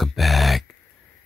welcome back.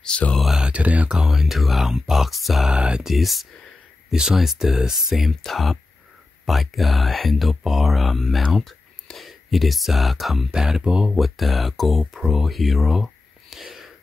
So uh, today I'm going to unbox uh, this. This one is the Sametop bike uh, handlebar uh, mount. It is uh, compatible with the GoPro Hero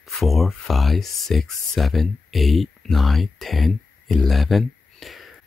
4, 5, 6, 7, 8, 9, 10, 11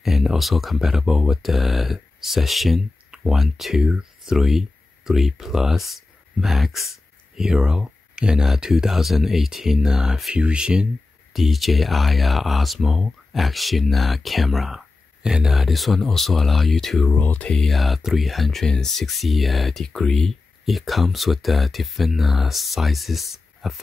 and also compatible with the Session 1, 2, 3, 3 Plus, Max, Hero, and a 2018 uh, Fusion DJI uh, Osmo Action uh, camera. And uh, this one also allow you to rotate uh, 360 uh, degree. It comes with uh, different uh, sizes of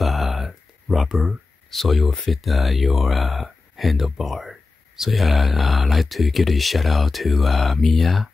uh, rubber, so will fit uh, your uh, handlebar. So yeah, I'd like to give a shout out to uh, Mia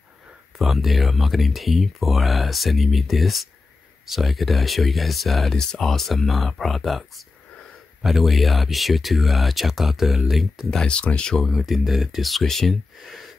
from their marketing team for uh, sending me this so I could uh, show you guys uh, these awesome uh, products. By the way, uh, be sure to uh, check out the link that is going to show me within the description.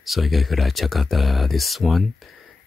So you guys could uh, check out this one.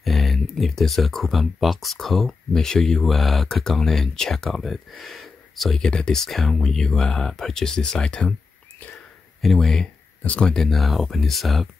And if there's a coupon box code, make sure you click on it and check on it. So you get a discount when you purchase this item. Anyway, let's go ahead and open this up.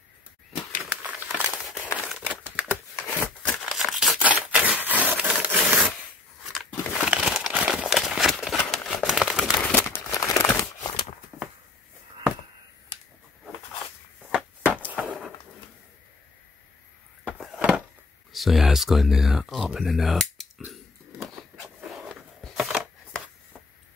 So yeah, let's go and uh, open it up.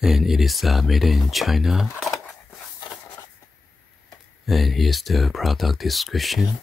And it is uh, made in China. And here's the product description.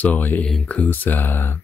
So it includes a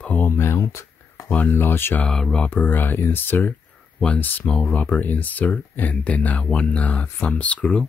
pole mount, one large uh, rubber uh, insert, one small rubber insert, and then uh, one thumb screw.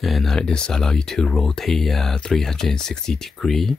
And this allows you to rotate uh, 360 degree.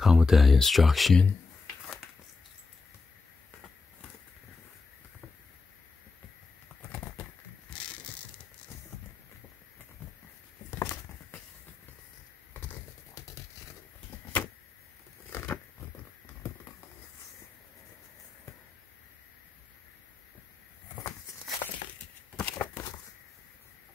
Come with the instruction.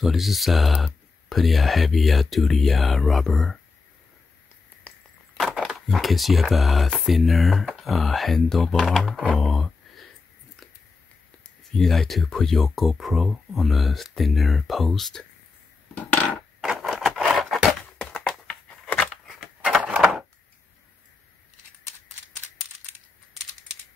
So this is a pretty uh, heavy uh, duty uh, rubber. In case you have a thinner uh, handlebar or if you like to put your GoPro on a thinner post.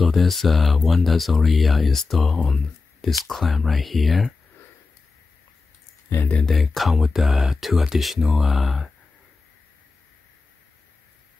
So there's uh, one that's already uh, installed on this clamp right here. And then they come with uh, two additional uh,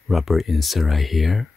rubber insert right here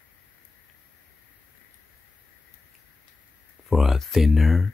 for a thinner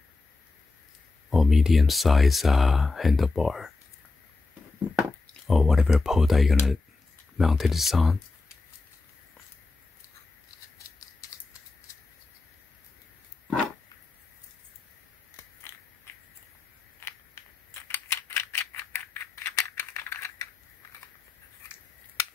or medium size uh, handlebar or whatever pole that you're gonna mount it on.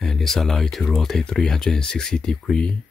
and this allow you to rotate 360 degree.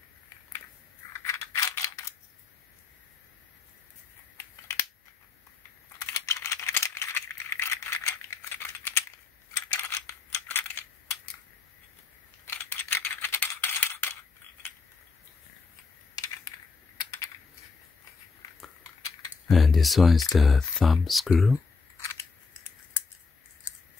And this one is the thumb screw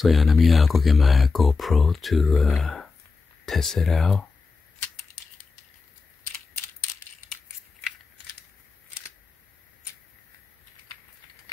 so yeah let me uh, go get my GoPro to uh, test it out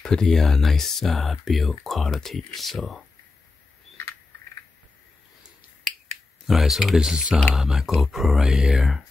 pretty uh, nice uh, build quality so Alright, so this is uh, my GoPro right here.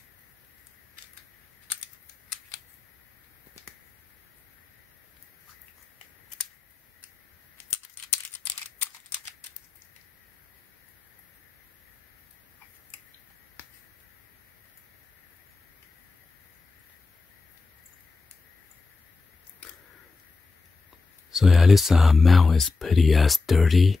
So at least uh, mount is pretty uh, sturdy.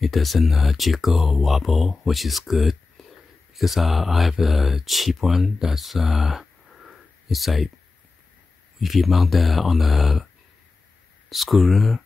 It doesn't uh, jiggle or wobble, which is good because uh, I have a cheap one that's uh, it's like if you mount that on a scooter,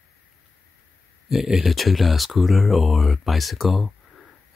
electric uh, scooter or bicycle,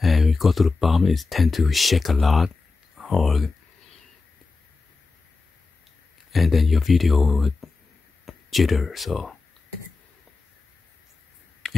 and you go to the bump, it tend to shake a lot, or and then your video jitter. So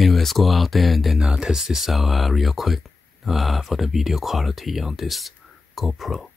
Anyway, let's go out there and then uh, test this out uh, real quick uh, for the video quality on this GoPro.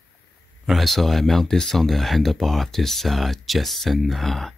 Alright, so I mount this on the handlebar of this uh, Jetson uh,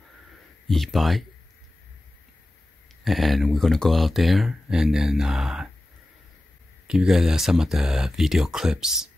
e-bike. And we're gonna go out there and then uh, give you guys uh, some of the video clips.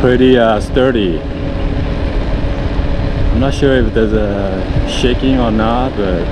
Pretty uh, sturdy. I'm not sure if there's a shaking or not, but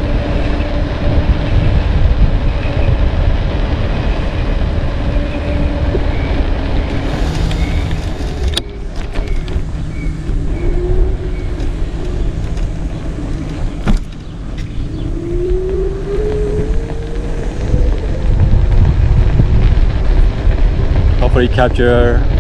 hopefully capture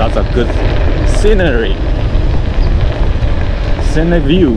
that's a good scenery. Scenic view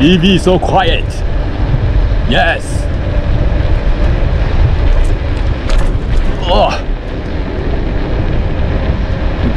EV so quiet. Yes. Oh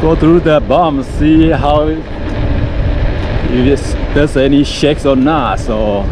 go through the bomb see how if there's any shakes or not so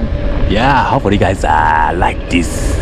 yeah hopefully you guys uh, like this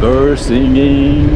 birds singing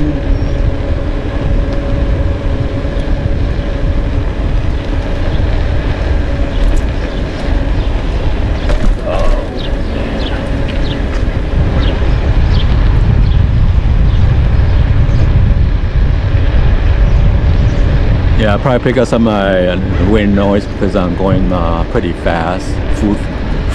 Yeah, probably pick up some uh, wind noise because I'm going uh, pretty fast. Full,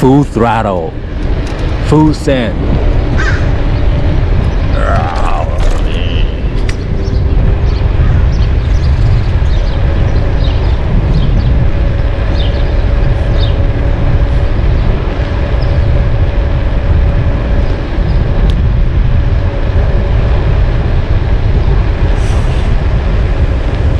full throttle, full send.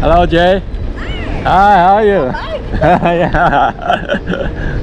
Hello, Jay. Hi. Hi, how are you? Hi. yeah.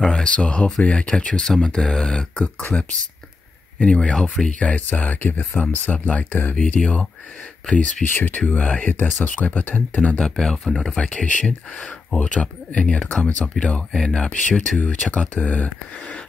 Alright, so hopefully I captured some of the good clips. Anyway, hopefully you guys uh, give a thumbs up, like the video. Please be sure to uh, hit that subscribe button, turn on that bell for notification, or drop any other comments on below. And uh, be sure to check out the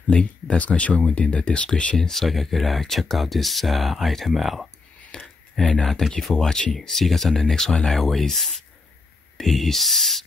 link that's going to show within the description so you can uh, check out this uh, item out. And uh, thank you for watching. See you guys on the next one like always. Peace.